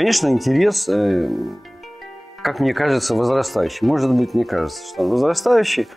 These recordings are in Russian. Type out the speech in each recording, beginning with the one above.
конечно, интерес, э, как мне кажется, возрастающий. Может быть, мне кажется, что он возрастающий.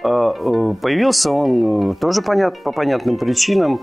А, э, появился он э, тоже понят, по понятным причинам,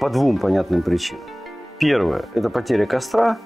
по двум понятным причинам. Первое – это потеря костра.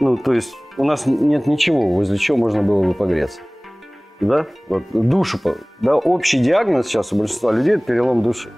Ну, то есть у нас нет ничего, возле чего можно было бы погреться. Да? Вот, душу, да, общий диагноз сейчас у большинства людей – это перелом души.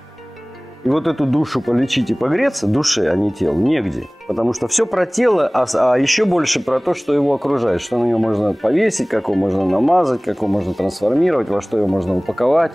И вот эту душу полечить и погреться, душе, а не телу, негде. Потому что все про тело, а, а еще больше про то, что его окружает. Что на него можно повесить, как его можно намазать, как его можно трансформировать, во что его можно упаковать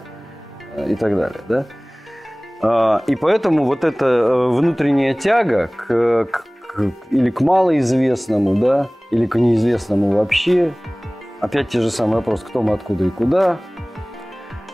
э, и так далее. Да? А, и поэтому вот эта э, внутренняя тяга к, к, к, или к малоизвестному, да, или к неизвестному вообще, опять те же самые вопросы, кто мы, откуда и куда,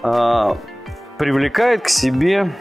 а, привлекает к себе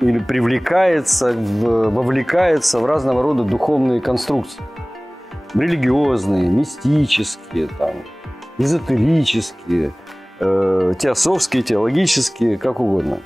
или привлекается, вовлекается в разного рода духовные конструкции. Религиозные, мистические, там, эзотерические, э, теософские, теологические, как угодно.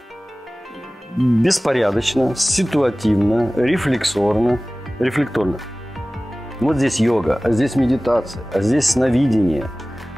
Беспорядочно, ситуативно, рефлексорно, рефлекторно. Вот здесь йога, а здесь медитация, а здесь сновидение,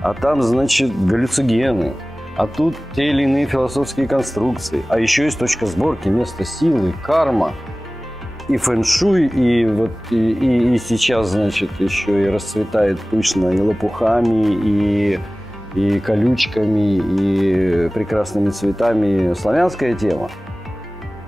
а там, значит, галлюцигены – а тут те или иные философские конструкции. А еще есть точка сборки, место силы, карма. И фэншуй, и вот и, и, и сейчас, значит, еще и расцветает пышно и лопухами, и, и колючками, и прекрасными цветами славянская тема.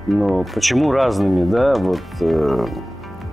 Но почему разными, да, вот э,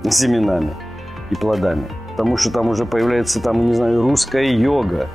семенами и плодами? Потому что там уже появляется, там, не знаю, русская йога,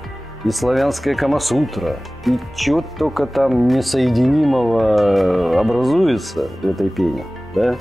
и славянская Камасутра, и чего только там несоединимого образуется в этой пене, да?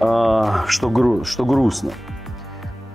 а, что, гру, что грустно.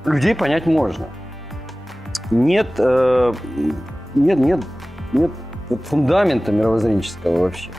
Людей понять можно. Нет, э, нет, нет, нет вот фундамента мировоззренческого вообще,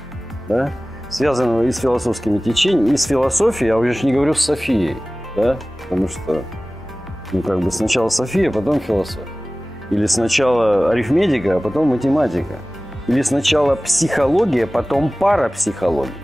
да? связанного и с философскими течениями, и с философией, а уже не говорю с Софией, да? потому что ну, как бы сначала София, потом философия. Или сначала арифметика, а потом математика. Или сначала психология, потом парапсихология.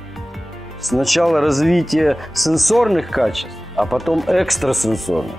Сначала развитие сенсорных качеств, а потом экстрасенсорных.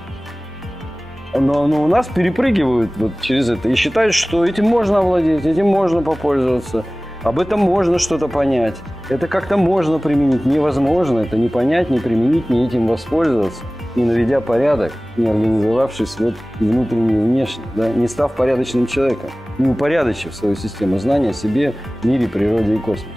Но, но у нас перепрыгивают вот через это и считают, что этим можно овладеть, этим можно попользоваться, об этом можно что-то понять. Это как-то можно применить. Невозможно это не понять, не применить, не этим воспользоваться не наведя порядок, не организовавшись вот внутренне и внешне, да, не став порядочным человеком, не упорядочив свою систему знаний о себе, мире, природе и космосе.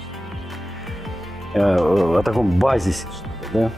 Э, о таком базисе, да.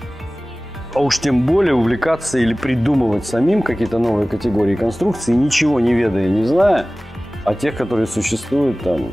А уж тем более увлекаться или придумывать самим какие-то новые категории конструкции, ничего не ведая, не зная о тех, которые существуют там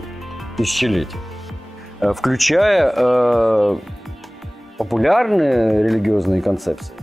тысячелетия. Э, включая э, популярные религиозные концепции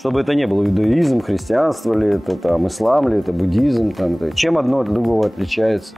чтобы это не был иудаизм, христианство ли это, там, ислам ли это, буддизм. Там, это. Чем одно от другого отличается,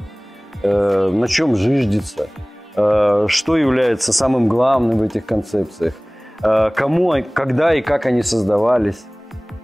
э, на чем жиждется, э, что является самым главным в этих концепциях, э, кому, когда и как они создавались,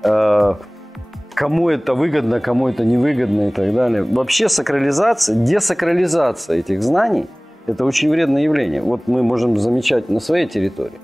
э, кому это выгодно, кому это невыгодно и так далее. Вообще сакрализация, десакрализация этих знаний – это очень вредное явление. Вот мы можем замечать на своей территории.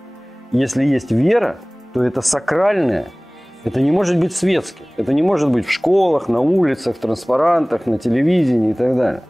Если есть вера, то это сакральное – это не может быть светским. Это не может быть в школах, на улицах, транспарантах, на телевидении и так далее.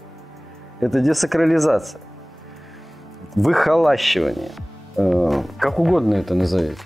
Это десакрализация. Выхолащивание. Э, как угодно это назовите.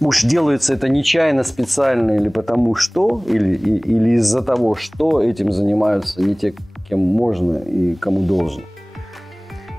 Уж делается это нечаянно, специально или потому что, или, или из-за того, что этим занимаются не те, кем можно и кому должно.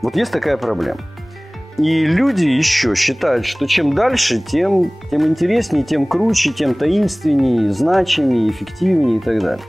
Вот есть такая проблема. И люди еще считают, что чем дальше, тем, тем интереснее, тем круче, тем таинственнее, значимее, эффективнее и так далее.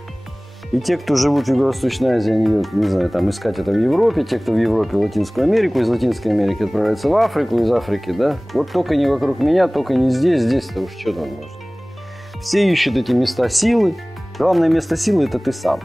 И те, кто живут в Юго-Восточной Азии, они, не знаю, там искать это в Европе, те, кто в Европе, в Латинскую Америку, из Латинской Америки отправляются в Африку, из Африки, да, вот только не вокруг меня, только не здесь, здесь-то уж что там можно. Все ищут эти места силы. Главное место силы – это ты сам,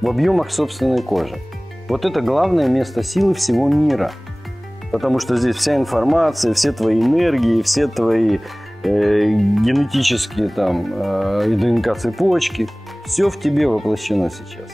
в объемах собственной кожи. Вот это главное место силы всего мира – потому что здесь вся информация, все твои энергии, все твои э, генетические там э, и ДНК цепочки, все в тебе воплощено сейчас.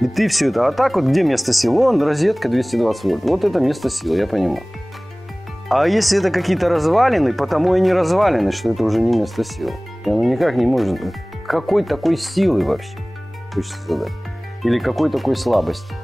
И ты все это. А так вот где место силы? Он розетка 220 вольт. Вот это место силы, я понимаю. А если это какие-то развалины, потому и не развалины, что это уже не место силы. И оно никак не может какой такой силы вообще? Хочется задать. Или какой такой слабости?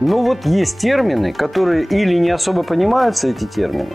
Ну вот есть термины, которые или не особо понимаются, эти термины,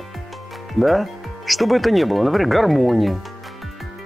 да, что бы это ни было. Например, гармония.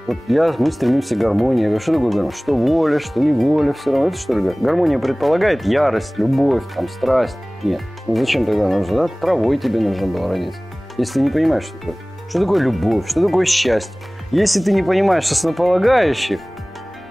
Вот я, мы стремимся к гармонии. Я говорю, что такое гармония? Что воля, что не воля, все равно. Это что такое? Гармония предполагает ярость, любовь, там, страсть. Нет. Ну зачем тогда нужно? Да? Травой тебе нужно было родиться. Если ты не понимаешь, что такое. Что такое любовь, что такое счастье. Если ты не понимаешь основополагающих,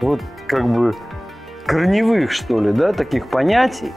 вот как бы корневых, что ли, да, таких понятий,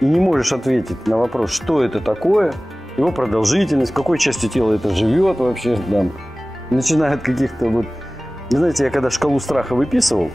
и не можешь ответить на вопрос, что это такое, его продолжительность, в какой части тела это живет вообще, да, начиная от каких-то вот... Знаете, я когда шкалу страха выписывал,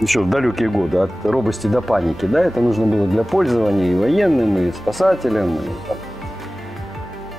еще в далекие годы, от робости до паники, да, это нужно было для пользования и военным, и спасателям, и, там,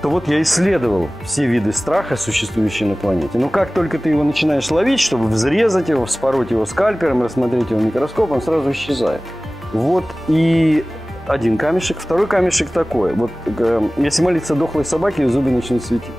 то вот я исследовал все виды страха, существующие на планете. Но как только ты его начинаешь ловить, чтобы взрезать его, вспороть его скальпером, рассмотреть его в микроскоп, он сразу исчезает. Вот и один камешек, второй камешек такой. Вот э, если молиться дохлой собаке, ее зубы начнут светиться.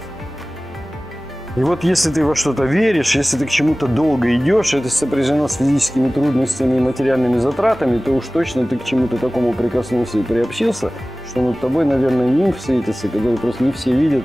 И вот если ты во что-то веришь, если ты к чему-то долго идешь, это сопряжено с физическими трудностями и материальными затратами, то уж точно ты к чему-то такому прикоснулся и приобщился, что над тобой, наверное, нимф светится, который просто не все видят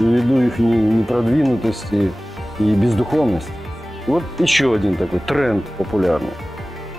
ввиду их непродвинутости и бездуховности. Вот еще один такой тренд популярный.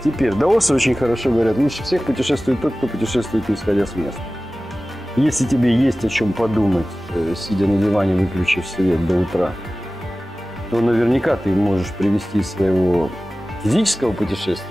Теперь даосы очень хорошо говорят, лучше всех путешествует тот, кто путешествует не сходя с места. Если тебе есть о чем подумать, э, сидя на диване, выключив свет до утра, то наверняка ты можешь привести из своего физического путешествия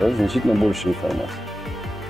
да, значительно больше информации.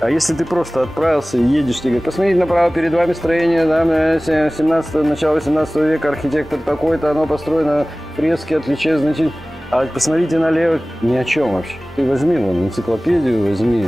А если ты просто отправился и едешь, тебе говорят, посмотрите направо, перед вами строение да, 17, начала 18 века, архитектор такой-то, оно построено, фрески отличают значительно. А посмотрите налево, ни о чем вообще. Ты возьми вон энциклопедию, возьми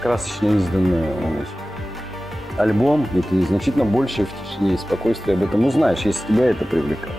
красочно значит, альбом, и ты значительно больше в тишине и спокойствии об этом узнаешь, если тебя это привлекает.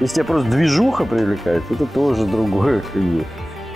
Если тебя просто движуха привлекает, это тоже другое. Как.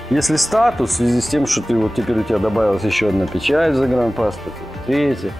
Если статус в связи с тем, что ты вот теперь у тебя добавилась еще одна печать в загранпаспорте, третья,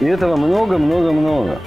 и этого много-много-много.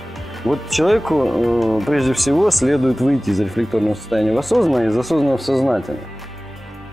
Вот человеку э, прежде всего следует выйти из рефлекторного состояния в осознанное, из осознанного в сознательное.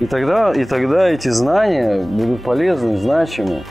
И тогда, и тогда эти знания будут полезны, значимы.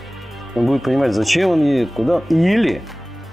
Он будет понимать, зачем он едет, куда. Или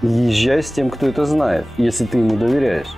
езжай с тем, кто это знает, если ты ему доверяешь.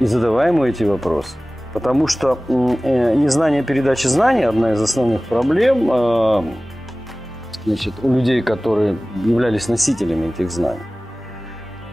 И задавай ему эти вопросы. Потому что э, незнание передачи знаний – одна из основных проблем э, значит, у людей, которые являлись носителями этих знаний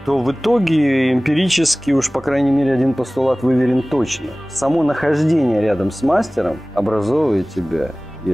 то в итоге эмпирически уж, по крайней мере, один постулат выверен точно. Само нахождение рядом с мастером образовывает тебя и,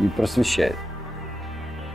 и, и просвещает.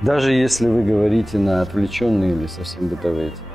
Даже если вы говорите на отвлеченные или совсем бытовые темы.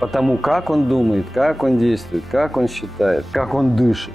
Потому как он думает, как он действует, как он считает, как он дышит.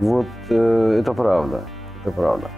Вот э, это правда. Это правда.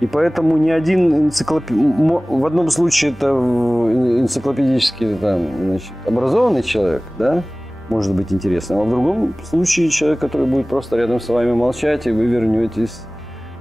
И поэтому ни один энциклопед... В одном случае это энциклопедически там, значит, образованный человек, да, может быть интересным, а в другом случае человек, который будет просто рядом с вами молчать, и вы вернетесь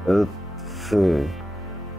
э,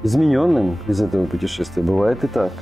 измененным из этого путешествия. Бывает и так.